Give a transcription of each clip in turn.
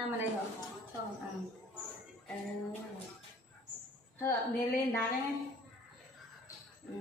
ណាមក đây rồi cho à ờ thợ đi lên đá đấy ừ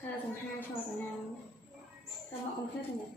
thợ tầng hai cho tầng nào thợ mọi công thiết rồi nhỉ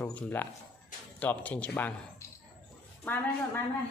រូបចម្លាក់តបចេញច្បាំង bán đây rồi bán này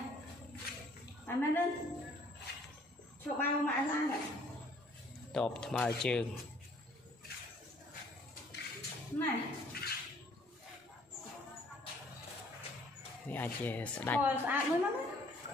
bán đây lên chỗ bao mãi ra này តបថ្មើរជើង này នេះអាចជាស្ដាច់ rồi à mới mất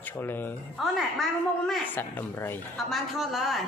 ឈលលើ ô này bán một một mẹ សត្វដំរី ở bán thọt rồi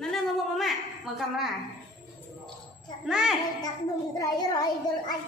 nó lên một một mẹ mở camera này ដាក់នំត្រីរយដល់អាច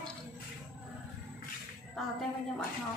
tao tên bên trong bạn thọt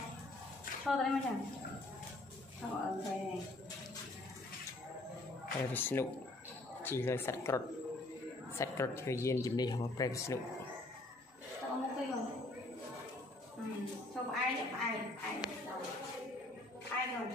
cho tới bên trong thọt ở về này ព្រះវិស្ណុជីលើសត្វក្រុត សត្វក្រុតគឺយានជំនិះរបស់ព្រះវិស្ណុ tao có một cây rồi ừ cho ai nhỉ ai ai đâu ai rồi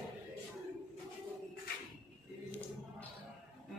ừ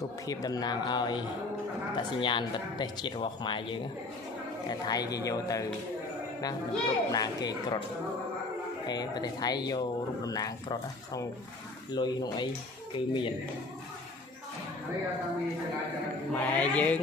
រូបភាពតំណាងឲ្យតសញ្ញាណប្រទេសជាតិរបស់ខ្មែរយើងតែថៃគេយកទៅណារូបតំណាងគេក្រុតហើយប្រទេសថៃយករូបតំណាងក្រុតណាក្នុងលុយក្នុងអីគឺមាន ម៉ែយើង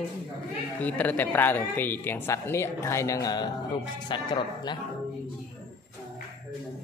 គឺត្រូវតែប្រើទាំងពីរទាំងសត្វនាគហើយនិងអឺរូបសត្វក្រុតណា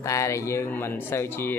តែដែលយើងមិនសូវជា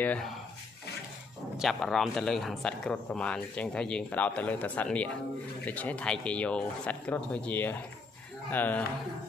ចាប់អារម្មណ៍ទៅលើខាងសត្វក្រុតប្រហែលអញ្ចឹងទៅយើងបដោតទៅលើតែសត្វនាគដូច្នេះថៃគេយកសត្វក្រុតធ្វើជាអឺ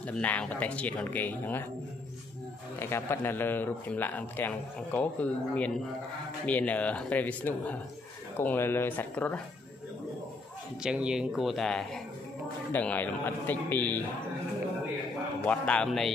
តំណាងប្រទេសជាតិរបស់គេអញ្ចឹងណាតែការពិតនៅលើរូបចម្លាក់ផ្ទាំងអង្គរគឺមានមានអឺព្រះវិស្ណុគង់លើលើសត្វក្រុតណា អញ្ចឹងយើងគួរតែដឹងឲ្យលម្អិតតិចពីប្រវត្តិដើមនៃ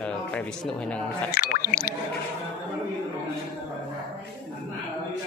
អឺព្រះវិស្ណុហើយនិងសត្វក្រុត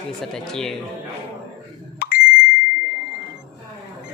គឺសិតតែជា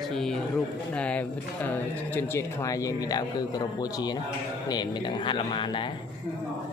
ជារូបដែលអឺជនជាតិខ្មែរយើងពីដើមគឺគោរពបូជាណានេះមានទាំងហនុមានដែរ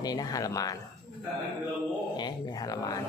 នេះណាហនុមានហ៎មានហនុមាន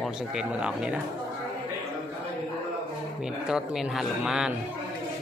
បងសង្កេតមើលអស់នេះណា មានក្រុតមានហនុមាន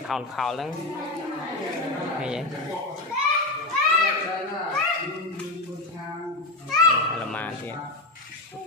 ខោនខោលហ្នឹងឃើញទេហនុមានទៀត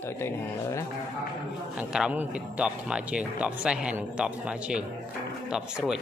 ទៅទៅនឹងខាងលើណាខាងក្រោមគឺតបថ្មើរជើងតបសេះហើយនឹងតបថ្មើរជើងតបស្រួច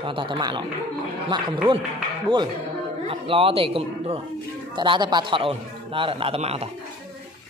ចង់តតម៉ាក់ណោះម៉ាក់កំរួនដួលអត់ឡទេកំរួន តដើរទៅប៉ាថតអូនដើរដើរតម៉ាក់អត់តា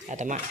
ដើរតម៉ាក់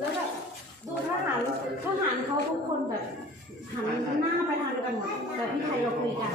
แล้วแบบดูทหารทหารเขาทุกคนแบบหันหน้าไปทางเดียวกันหมดแต่ที่ไทยเราคุยกัน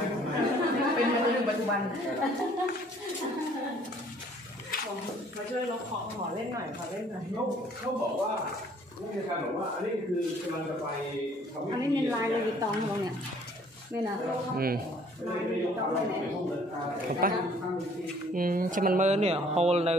เป็นเรื่องปัจจุบัน มาช่วยเราขอขอเล่นหน่อยขอเล่นหน่อย เขาเขาบอกว่านักวิชาการบอกว่า อันนี้คือกำลังจะไปทำ อันนี้มีลายเลยตองของเราเนี่ยไม่นะ อืม ลายเลยตองเลยเนี่ย ឃើញប៉ះអឺចាំមិនមើលនេះហូលនៅ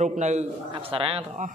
រូបនៅអប្សរាទាំងអស់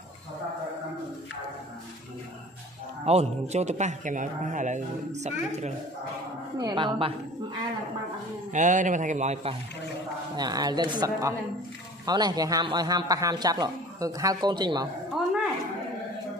អូនខ្ញុំចូលទៅប៉ះគេមកប៉ះឥឡូវសឹកទៅជ្រើស เนี่ย ប៉ះ เรา ប៉ះ ai là bạn ăn អើខ្ញុំថាគេមកឲ្យប៉ះអាអាលទៅសឹកអស់ អោនេះគេហាមឲ្យហាមប៉ះហាមចាប់លោកគឺហៅកូនចេញមក ô này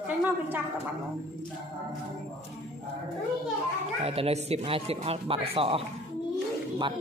cái nó cái chặt các bạn ơi ហើយទៅនៅសៀបអាចសៀបអល់បាត់អសអស់បាត់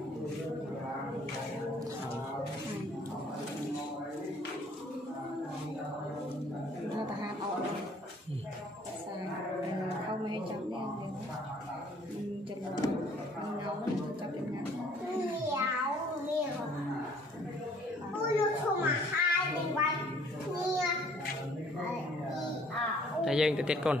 តែយើងទៅទៀតកូនត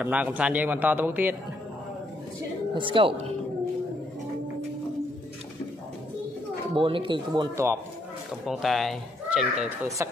ដំណើរកំសាន្តយើងបន្តទៅមុខទៀត Let's go ក្បួននេះគឺក្បួនតបកំពុងតែចេញទៅធ្វើសឹក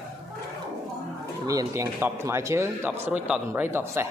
មានទាំងតបថ្មើរជើងតបស្រួចតបតម្រៃតបសេះ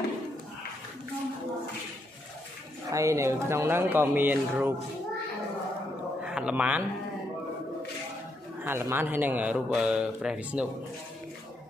ហើយនៅក្នុងហ្នឹងក៏មានរូបហនុមានហនុមានហើយនឹងរូបព្រះវិស្ណុ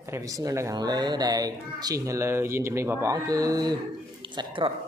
ព្រះវិស្ណុនៅខាងលើដែលជិះនៅលើយានជំនិះរបស់ព្រះអង្គគឺសត្វក្រត់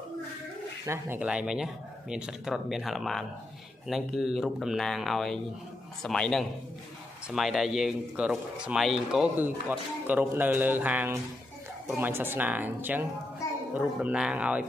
ណានៅកន្លែងមិញណាមានសត្វក្រត់មានហនុមានហ្នឹងគឺរូបតំណាងឲ្យសម័យហ្នឹងសម័យដែលយើងគោរពសម័យអង្គរគឺគាត់គោរពនៅលើហាងព្រហ្មញ្ញសាសនាអញ្ចឹងរូបតំណាងឲ្យ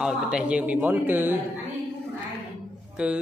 ឲ្យប្រទេសយើងពីមុនគឺគឺ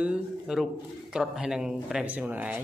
រូបក្រត់ហើយនឹងព្រះវិស្ណុនឹងឯង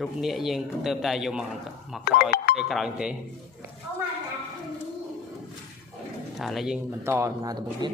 រូបនាគយើងទៅតែយកមកមកក្រោយពេលក្រោយទេថាឥឡូវយើងបន្តដំណើរទៅមុខទៀត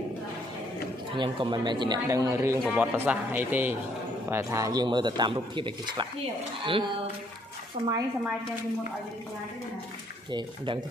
ខ្ញុំក៏មិនមែនជាអ្នកដឹងរឿងប្រវត្តិសាស្ត្រអីទេបើថាយើងមើលទៅតាមរូបភាពដែលគេឆ្លាក់ភាពហឹមសម័យសម័យទាំងពីមុនឲ្យយើងខ្លាចទេណាគេដឹងទេ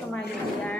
សម័យវិទ្យា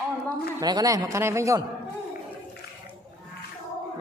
អូបងណាម្នាក់កូននេះមកខាងនេះវិញកូន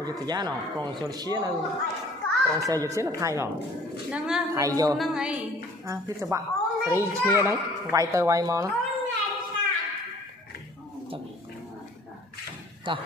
យុទ្ធយាណោះក្រុងសូលជានៅក្រុងសេយុទ្ធជានៅថៃណោះហ្នឹងណាហើយយកហ្នឹងអីអាពិសវៈស្រីឈ្មោះហ្នឹងវាយទៅវាយមកហ្នឹងចាប់តោះ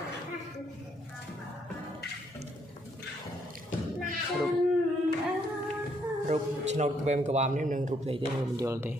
រូបរូបឆ្នោតក្បែមក្បាលនេះនឹងរូបស្អីទេខ្ញុំមិនយល់ទេ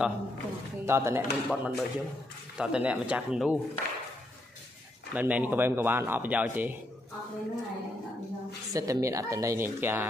តោះតើតអ្នកមានបត់មិនមើលយើងតើតអ្នកម្ចាស់គំនូ មិនមែនក្បែមក្បាលអត់ប្រយោជន៍ទេអត់មានហ្នឹងឯងអត់មានសិតតែមានអត្តន័យនៃការ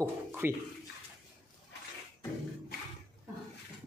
គូសខ្វៀស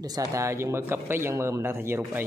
ដោយសារតែយើងមើលកឹបពេកយើងមើលមិនដឹងថាជារូបអី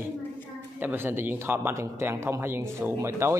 តែបើសិនតែយើងថតបានទាំងទាំងធំហើយយើងស៊ូមឲ្យតូច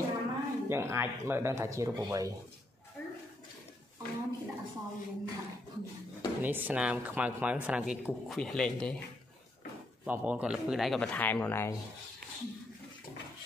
យើងអាចមើលដឹងថាជារូបអ្វីអូនេះដាក់អសរយើងដាក់នេះស្នាមខ្មៅខ្មៅស្នាមគេគូសខ្វៀសលេងទេបងប្អូនគាត់លពើដែរក៏បន្ថែមខ្លួនឯង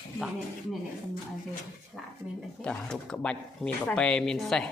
នេះនេះនេះសំឲ្យវាឆ្លាក់មានអីទេចារូបក្បាច់មានប្រពែមានសេះ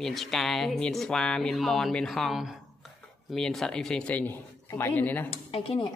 មានឆ្កែមានស្វាមានមន់មានហង្សមានសត្វអីផ្សេងផ្សេងៗនេះក្បាច់នេះណាអីគេនេះ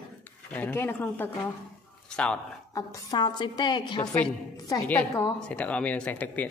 អីគេនៅក្នុងទឹកក៏ផ្សោតអត់ផ្សោតស្អីទេគេហៅដសេះហ្វីនសេះទឹកក៏សេះទឹកអត់មានសេះទឹកទៀត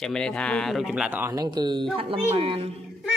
ចាំមានន័យថារូបចម្លាក់ទាំងអស់ហ្នឹងគឺហាត់លំមាន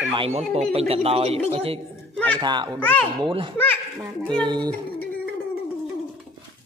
សម័យមុនពោរពេញទៅដោយអីគេហៅថាឧត្តមសម្បូរណ៍ណាបាទគឺ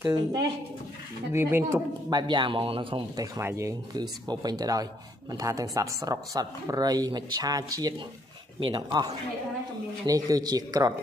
គឺទេ វាមានគ្រប់បែបយ៉ាងហ្មងនៅក្នុងប្រទេសខ្មែរយើងគឺពោរពេញទៅដោយមិនថាទាំងសត្វស្រុកសត្វព្រៃមច្ឆាជាតិមានទាំងអស់នេះខាងនេះជំនាញនេះគឺជាក្រត់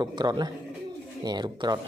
រូបក្រត់ណានេះរូបក្រត់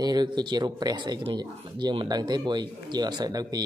នេះឬគឺជារូបព្រះស្អីក៏មិនយើងមិនដឹងទេព្រោះយើងអត់សូវដឹងពី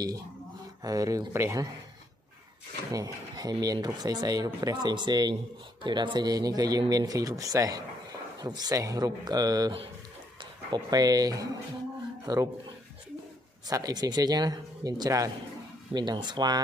ហើយរឿងព្រះណានេះហើយមានរូបស្អីស្អីរូបព្រះផ្សេងផ្សេងទេវតាផ្សេងៗនេះគឺយើងមានឃើញរូបសេះរូបសេះរូបអឺពពែរូប សត្វអីផ្សេងផ្សេងចឹងណាមានច្រើនមានទាំងស្វា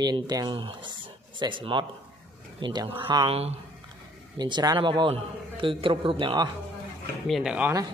មានទាំងសេះសមុទ្រមានទាំងហង្សមានច្រើនណាស់បងប្អូនគឺគ្រប់រូបទាំងអស់មានទាំងអស់ណា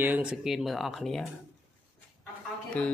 យើងសង្កេតមើលអស់គ្នាគឺ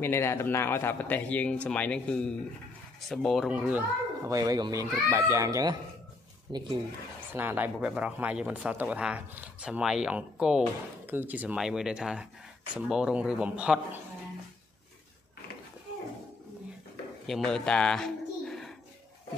មានន័យថាតំណាងឲ្យថាប្រទេសយើងសម័យហ្នឹងគឺសម្បូររុងរឿងអ្វីអ្វីក៏មានគ្រប់បែបយ៉ាងអញ្ចឹងណានេះគឺស្នាដៃបុព្វបុរសខ្មែរយើងមិនសល់ទុកថាសម័យអង្គរគឺជាសម័យមួយដែលថា សម្បូររុងរឿងបំផុតយើងមើលតា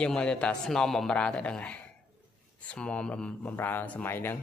យើងមើលទៅតាស្នំបំរើទៅដឹងហើយស្មមបំរើសម័យហ្នឹង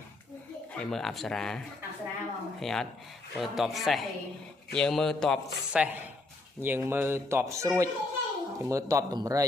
ហើយមើលអប្សរាអប្សរាបងហើយអត់មើលតបសេះយើងមើលតបសេះយើងមើលតបស្រួចយើងមើលតបតម្រៃ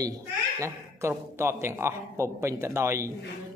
ណាគ្រប់តបទាំងអស់ពពេញទៅដោយ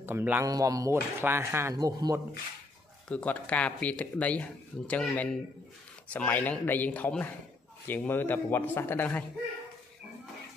កម្លាំងមមមួតក្លាហានមុះមុត គឺគាត់ការពារទឹកដីអញ្ចឹងមិនមែនសម័យហ្នឹងដីយើងធំណាយើងមើលតែប្រវត្តិសាស្ត្រទៅដឹងហើយ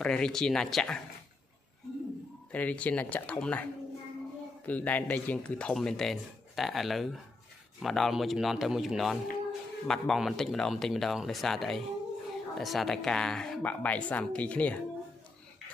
ព្រះរាជាណាចក្រព្រះរាជាណាចក្រធំណាស់គឺដែនដីយើងគឺធំមែនទែនតែឥឡូវមកដល់មួយចំនួនទៅមួយចំនួនបាត់បង់បន្តិចម្ដងបន្តិចម្ដងដោយសារតែអីដោយសារតែការបាក់បែកសាមគ្គីគ្នា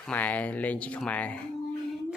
ខ្មែរលេងជាខ្មែរ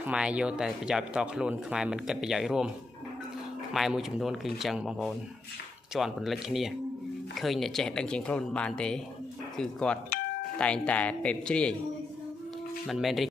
ខ្មែរយកតែប្រយោជន៍ផ្ទាល់ខ្លួនខ្មែរមិនគិតប្រយោជន៍រួម ខ្មែរមួយចំនួនគឺអញ្ចឹងបងប្អូនជន់ពន្លិចគ្នាឃើញអ្នកចេះដឹងជាងខ្លួនបានទេ គឺគាត់តែងតែពេបជ្រាយមិនមែនរិះ